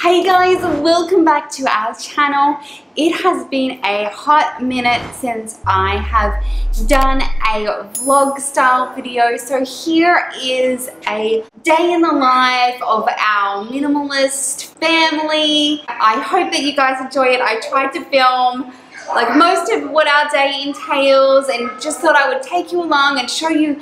Hey guys, welcome back to our channel. It has been a hot minute since I have done a vlog style video. So here is a day in the life of our minimalist family. I hope that you guys enjoy it. I tried to film like most of what our day entails and just thought I would take you along and show you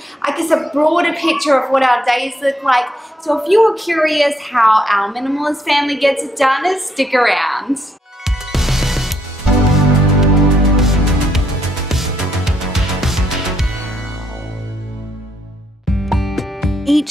I guess a broader picture of what our days look like. So if you are curious how our minimalist family gets it done, stick around.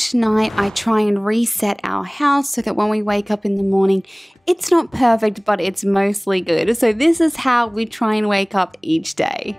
Each night I try and reset our house so that when we wake up in the morning, it's not perfect, but it's mostly good. So this is how we try and wake up each day.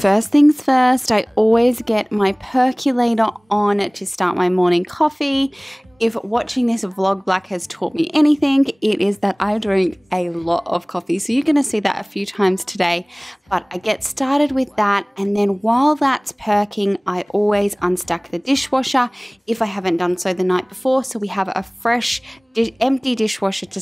First things first, I always get my percolator on to start my morning coffee. If watching this vlog black has taught me anything, it is that I drink a lot of coffee. So you're gonna see that a few times today. But I get started with that, and then while that's perking, I always unstack the dishwasher if I haven't done so the night before. So we have a fresh, di empty dishwasher to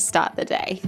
start the day.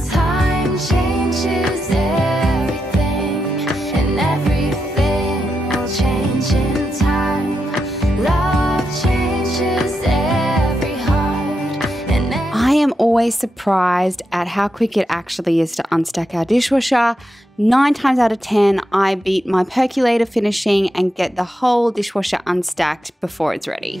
Always surprised at how quick it actually is to unstack our dishwasher. Nine times out of ten, I beat my percolator finishing and get the whole dishwasher unstacked before it's ready.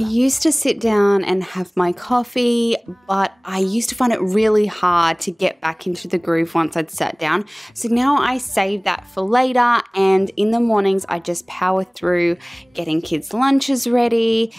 Used to sit down and have my coffee, but I used to find it really hard to get back into the groove once I'd sat down. So now I save that for later, and in the mornings, I just power through getting kids' lunches ready.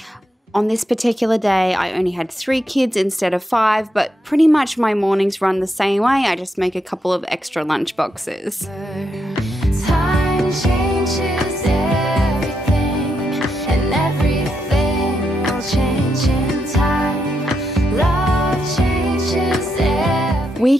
On this particular day, I only had three kids instead of five, but pretty much my mornings run the same way. I just make a couple of extra lunch boxes.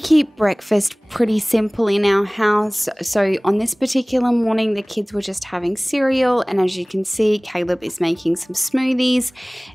Keep breakfast pretty simple in our house. So, on this particular morning, the kids were just having cereal, and as you can see, Caleb is making some smoothies.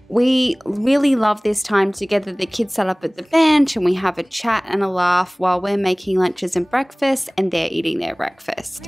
We really love this time together. The kids sit up at the bench and we have a chat and a laugh while we're making lunches and breakfast, and they're eating their breakfast.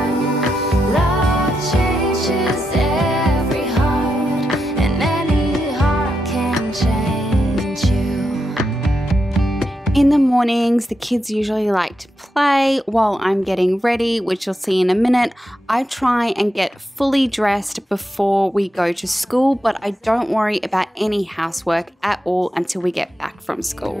Mornings, the kids usually like to play while I'm getting ready, which you'll see in a minute. I try and get fully dressed before we go to school, but I don't worry about any housework at all until we get back from school.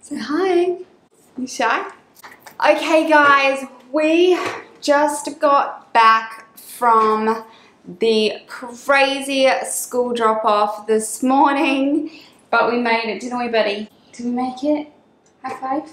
Say hi. You shy? Okay, guys, we just got back from the crazy school drop off this morning, but we made it, didn't we, buddy? Did we make it? High five.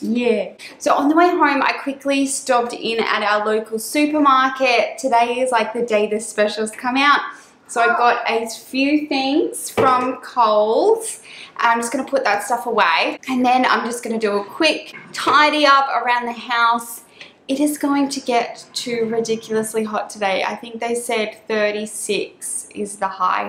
Yeah. So on the way home, I quickly stopped in at our local supermarket. Today is like the day the specials come out. So I got a few things from Coles. I'm just going to put that stuff away. And then I'm just going to do a quick tidy up around the house. It is going to get too ridiculously hot today. I think they said 36 is the high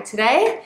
today.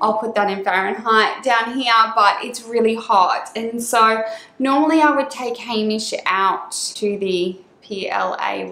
I'll put that in Fahrenheit down here, but it's really hot. And so normally I would take Hamish out to the P-L-A-Y-G-R-O-U-N-D,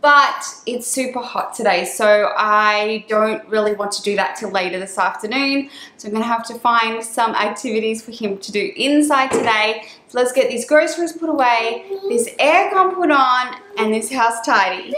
but it's super hot today, so I don't really want to do that till later this afternoon. So I'm gonna have to find some activities for him to do inside today. So let's get these groceries put away, this aircon put on, and this house tidy.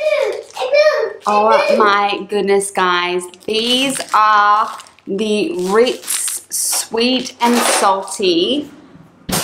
Oh my goodness, guys. These are the Ritz sweet and salty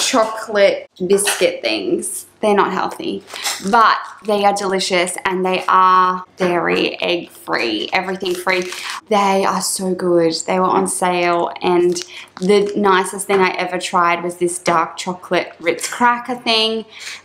chocolate biscuit things. They're not healthy, but they are delicious and they are dairy, egg free, everything free. They are so good. They were on sale and the nicest thing I ever tried was this dark chocolate Ritz cracker thing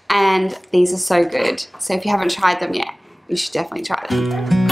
and these are so good. So if you haven't tried them yet, you should definitely try them.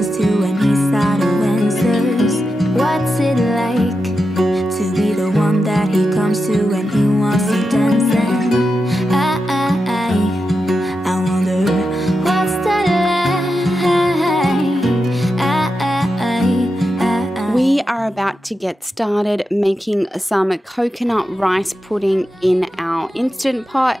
To get started making some coconut rice pudding in our Instant Pot.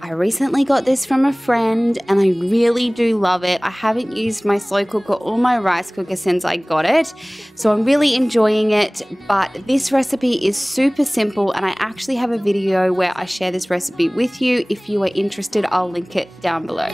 I recently got this from a friend and I really do love it. I haven't used my slow cooker or my rice cooker since I got it, so I'm really enjoying it. But this recipe is super simple and I actually have a video where I share this recipe with you. If you are interested, I'll link it down below.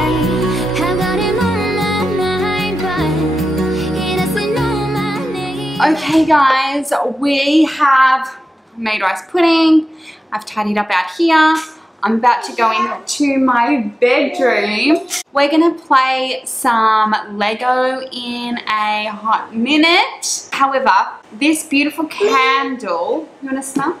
Okay guys, we have made rice pudding. I've tidied up out here. I'm about to go into my bedroom. We're gonna play some Lego in a hot minute. However, this beautiful candle, you wanna smell?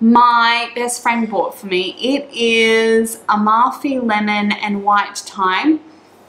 My best friend bought for me. It is Amalfi lemon and white thyme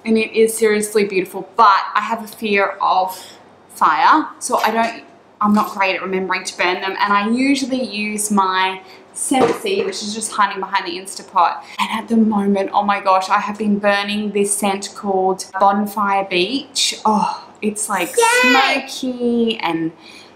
and it is seriously beautiful but I have a fear of fire so I don't I'm not great at remembering to burn them and I usually use my Scentsy which is just hiding behind the Instapot and at the moment oh my gosh I have been burning this scent called Bonfire Beach oh it's like smoky and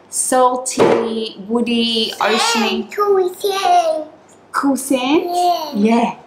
salty woody oceany Cool thing. cool scent Yeah. yeah.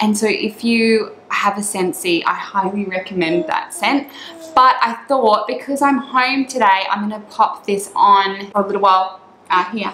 And so if you have a Scentsy, I highly recommend that scent. But I thought because I'm home today, I'm gonna pop this on for a little while out here.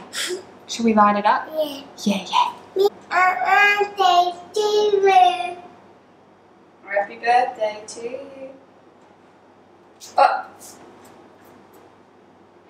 Should we light it up? Yeah. Yeah, yeah. Uh-uh, they do it. Happy birthday to you. Oh.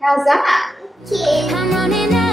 How's that? Yeah.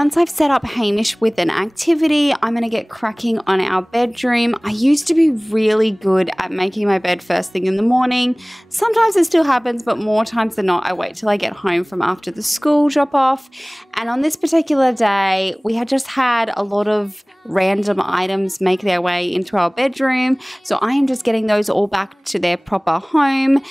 Once I've set up Hamish with an activity, I'm going to get cracking on our bedroom. I used to be really good at making my bed first thing in the morning. Sometimes it still happens, but more times than not, I wait till I get home from after the school drop off. And on this particular day, we had just had a lot of random items make their way into our bedroom. So I am just getting those all back to their proper home.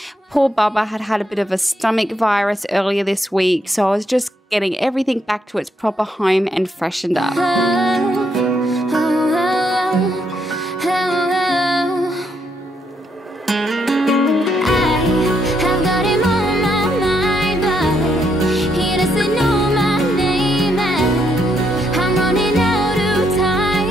Poor Bubba had had a bit of a stomach virus earlier this week, so I was just getting everything back to its proper home and freshened up.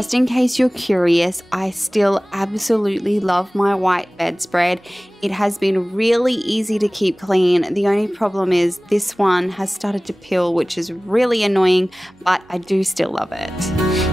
Just in case you're curious, I still absolutely love my white bedspread. It has been really easy to keep clean. The only problem is this one has started to peel, which is really annoying, but I do still love it.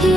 He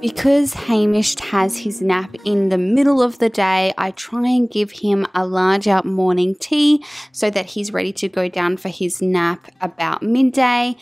Because Hamish has his nap in the middle of the day, I try and give him a larger morning tea so that he's ready to go down for his nap about midday.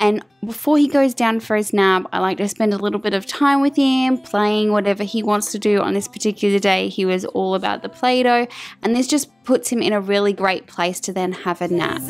And before he goes down for his nap, I like to spend a little bit of time with him, playing whatever he wants to do. On this particular day, he was all about the Play Doh, and this just puts him in a really great place to then have a nap.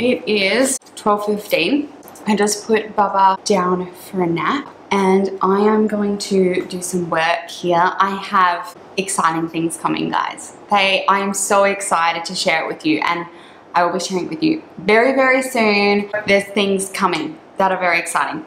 It is 12.15. I just put Bubba down for a nap and I am going to do some work here. I have exciting things coming guys. They, I am so excited to share it with you and I will be sharing it with you very, very soon. There's things coming that are very exciting.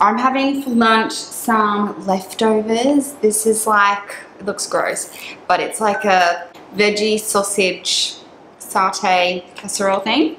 I'm having for lunch some leftovers. This is like, it looks gross, but it's like a veggie sausage satay casserole thing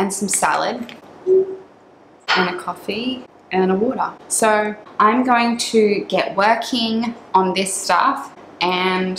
and some salad and a coffee and a water. So I'm going to get working on this stuff and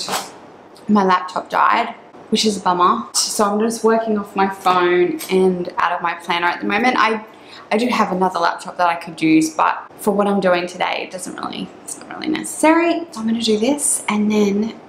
my laptop died which is a bummer. So I'm just working off my phone and out of my planner at the moment. I I do have another laptop that I could use, but for what I'm doing today, it doesn't really, it's not really necessary. So I'm gonna do this, and then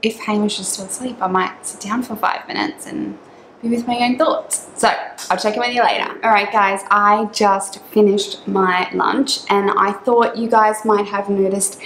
if Hamish is still asleep, I might sit down for five minutes and with my own thoughts. So I'll check in with you later. All right, guys, I just finished my lunch, and I thought you guys might have noticed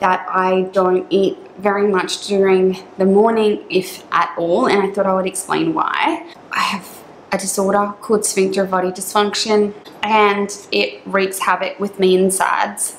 that I don't eat very much during the morning, if at all, and I thought I would explain why. I have a disorder called sphincter of Oddi dysfunction and it wreaks havoc with me insides.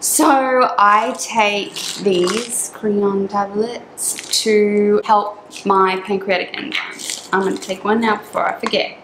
So I take these Creon tablets to help my pancreatic enzymes. I'm going to take one now before I forget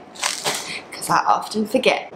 because I often forget.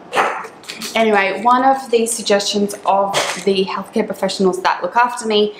Anyway, one of the suggestions of the healthcare professionals that look after me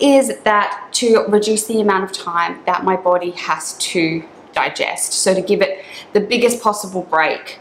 is that to reduce the amount of time that my body has to digest. So to give it the biggest possible break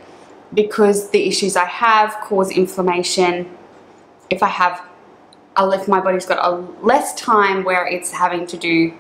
because the issues I have cause inflammation. If I have, if my body's got a less time where it's having to do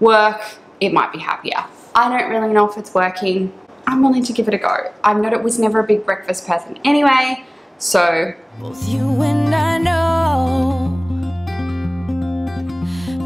work, it might be happier. I don't really know if it's working. I'm willing to give it a go. I'm not, it was never a big breakfast person anyway, so. Both you and I know.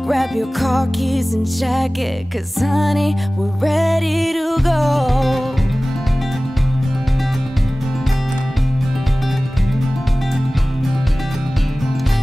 Grab your car keys and jacket, cause honey, we're ready to go.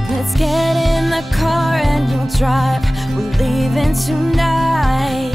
Let's get in the car and you'll drive. We're leaving tonight.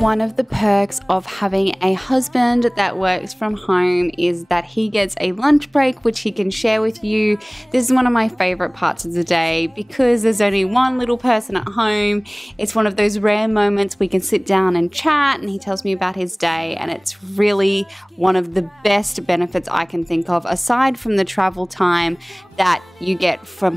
One of the perks of having a husband that works from home is that he gets a lunch break, which he can share with you. This is one of my favorite parts of the day because there's only one little person at home. It's one of those rare moments we can sit down and chat, and he tells me about his day, and it's really one of the best benefits I can think of, aside from the travel time that you get from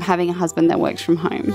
having a husband that works from home.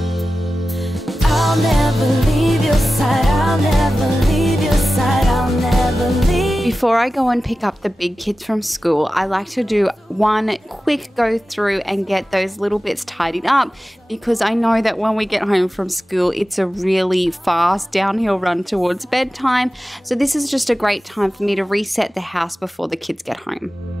Before I go and pick up the big kids from school, I like to do one quick go through and get those little bits tidied up because I know that when we get home from school, it's a really fast downhill run towards bedtime. So, this is just a great time for me to reset the house before the kids get home.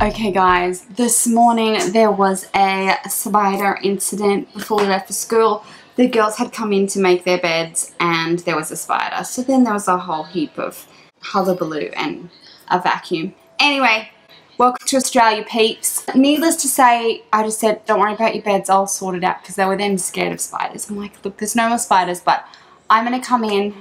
Okay, guys, this morning there was a spider incident before we left for school. The girls had come in to make their beds and there was a spider. So then there was a whole heap of hullabaloo and a vacuum. Anyway, welcome to Australia, peeps. Needless to say, I just said, don't worry about your beds, I'll sort it out because they were then scared of spiders. I'm like, look, there's no more spiders, but I'm going to come in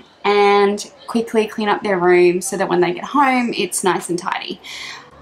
and quickly clean up their room so that when they get home, it's nice and tidy.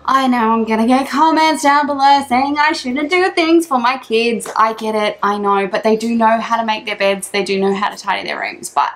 I know I'm gonna get comments down below saying I shouldn't do things for my kids. I get it, I know, but they do know how to make their beds, they do know how to tidy their rooms, but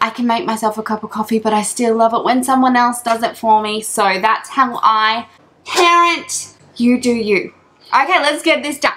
I can make myself a cup of coffee, but I still love it when someone else does it for me. So that's how I parent. You do you. Okay, let's get this done.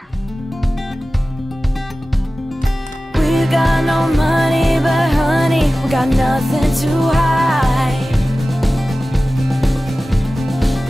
got no money, but honey, we got nothing to hide.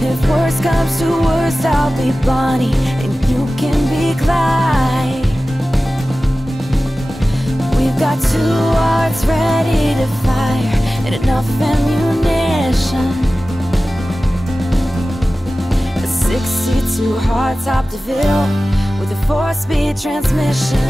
If worst comes to worst, I'll be Bonnie and you can be Clyde. We've got two hearts ready to fire and enough ammunition. A 62 hardtop DeVille with a four-speed transmission.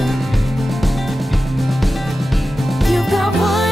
You've got one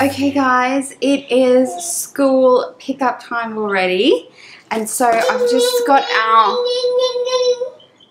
Okay guys, it is school pickup time already. And so I've just got our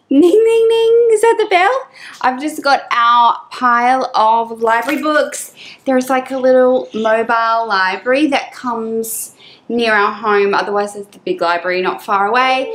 Ning ning ning, is that the bell? I've just got our pile of library books. There's like a little mobile library that comes near our home, otherwise there's the big library not far away.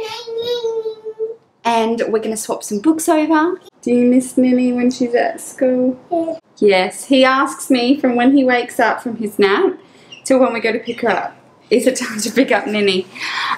And we're going to swap some books over. Do you miss Nini when she's at school? Yes, he asks me from when he wakes up from his nap till when we go to pick her up. Is it time to pick up Nini?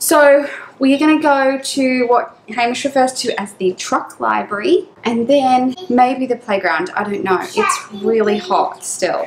So we're going to go to what Hamish refers to as the truck library and then maybe the playground. I don't know. It's really hot still.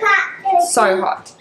So hot.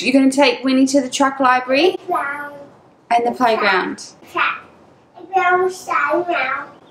You're going to take Winnie to the truck library and the playground.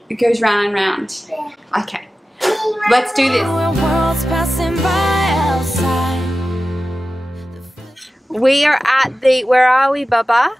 It goes round and round. Okay, let's do this. world's passing by outside. We are at the, where are we, Bubba?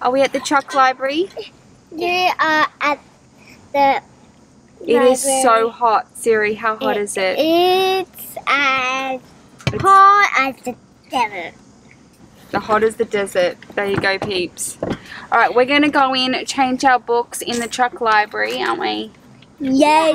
Are we at the truck library? You are at the It is so hot. Siri, how hot is it? It's as It's hot as the desert. the hot as the desert. There you go, peeps. Alright, we're going to go in, change our books in the truck library, aren't we? Yes.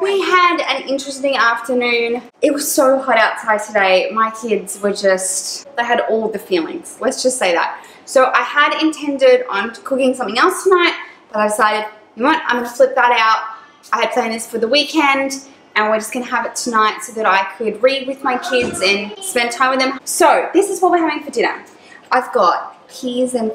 We had an interesting afternoon. It was so hot outside today. My kids were just, they had all the feelings. Let's just say that. So I had intended on cooking something else tonight, but I decided, you know what, I'm going to flip that out. I had planned this for the weekend and we're just going to have it tonight so that I could read with my kids and spend time with them. So this is what we're having for dinner. I've got peas and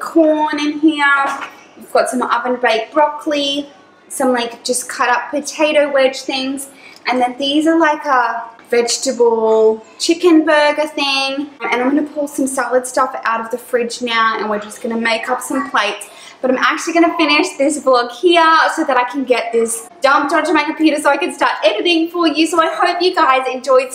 corn in here. We've got some oven baked broccoli, some like just cut up potato wedge things. And then these are like a vegetable chicken burger thing. And I'm gonna pull some salad stuff out of the fridge now and we're just gonna make up some plates. But I'm actually gonna finish this vlog here so that I can get this dumped onto my computer so I can start editing for you. So I hope you guys enjoyed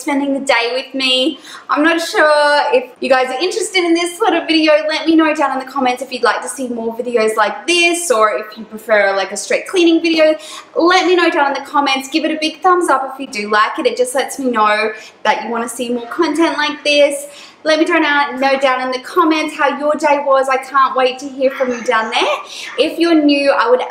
spending the day with me. I'm not sure if you guys are interested in this sort of video. Let me know down in the comments if you'd like to see more videos like this or if you prefer like a straight cleaning video. Let me know down in the comments. Give it a big thumbs up if you do like it. It just lets me know that you want to see more content like this. Let me know down in the comments how your day was. I can't wait to hear from you down there. If you're new, I would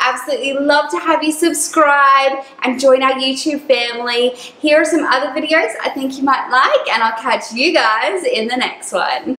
absolutely love to have you subscribe and join our YouTube family. Here are some other videos I think you might like and I'll catch you guys in the next one.